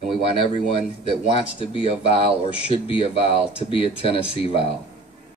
And we want everyone that wants to be a Vol or should be a Vol to be a Tennessee Vol.